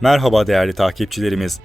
Merhaba değerli takipçilerimiz.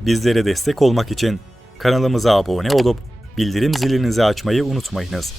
Bizlere destek olmak için kanalımıza abone olup bildirim zilinizi açmayı unutmayınız.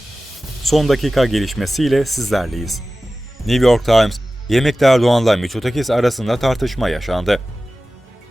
Son dakika gelişmesiyle sizlerleyiz. New York Times, Yemekte Erdoğan'la Mitsotakis arasında tartışma yaşandı.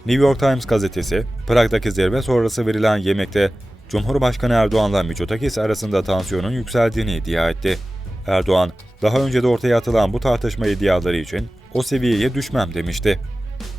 New York Times gazetesi, Prag'daki zirve sonrası verilen yemekte Cumhurbaşkanı Erdoğan'la Mitsotakis arasında tansiyonun yükseldiğini iddia etti. Erdoğan, daha önce de ortaya atılan bu tartışma iddiaları için o seviyeye düşmem demişti.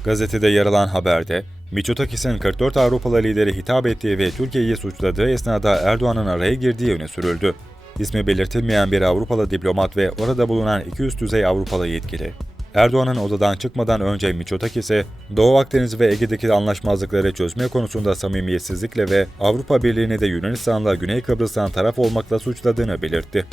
Gazetede yer alan haberde, Mitsotakis'in 44 Avrupalı lideri hitap ettiği ve Türkiye'yi suçladığı esnada Erdoğan'ın araya girdiği öne sürüldü. İsmi belirtilmeyen bir Avrupalı diplomat ve orada bulunan iki üst düzey Avrupalı yetkili, Erdoğan'ın odadan çıkmadan önce Mitsotakis'e Doğu Akdeniz ve Ege'deki anlaşmazlıkları çözme konusunda samimiyetsizlikle ve Avrupa Birliği'ni de Yunanistan'la Güney Kıbrıs'tan taraf olmakla suçladığını belirtti.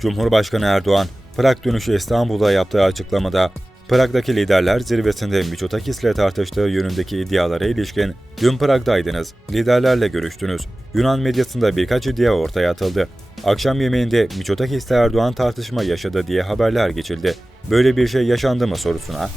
Cumhurbaşkanı Erdoğan, Prag dönüşü İstanbul'da yaptığı açıklamada, Prag'daki liderler zirvesinde Mitsotakis'le tartıştığı yönündeki iddialara ilişkin, dün Prag'daydınız, liderlerle görüştünüz. Yunan medyasında birkaç iddia ortaya atıldı. Akşam yemeğinde Mitsotakis'le Erdoğan tartışma yaşadı diye haberler geçildi. Böyle bir şey yaşandı mı sorusuna,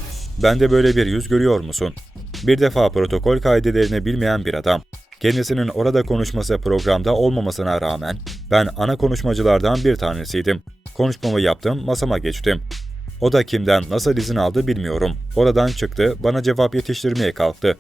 ben de böyle bir yüz görüyor musun? Bir defa protokol kaidelerini bilmeyen bir adam. Kendisinin orada konuşması programda olmamasına rağmen ben ana konuşmacılardan bir tanesiydim. Konuşmamı yaptım, masama geçtim. O da kimden nasıl izin aldı bilmiyorum. Oradan çıktı, bana cevap yetiştirmeye kalktı.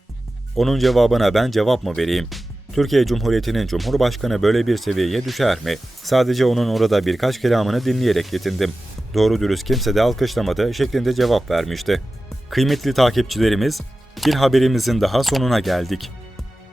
Onun cevabına ben cevap mı vereyim? Türkiye Cumhuriyeti'nin Cumhurbaşkanı böyle bir seviyeye düşer mi? Sadece onun orada birkaç kelamını dinleyerek yetindim. Doğru dürüst kimse de alkışlamadı şeklinde cevap vermişti. Kıymetli takipçilerimiz, bir haberimizin daha sonuna geldik.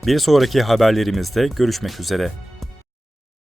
Bir sonraki haberlerimizde görüşmek üzere.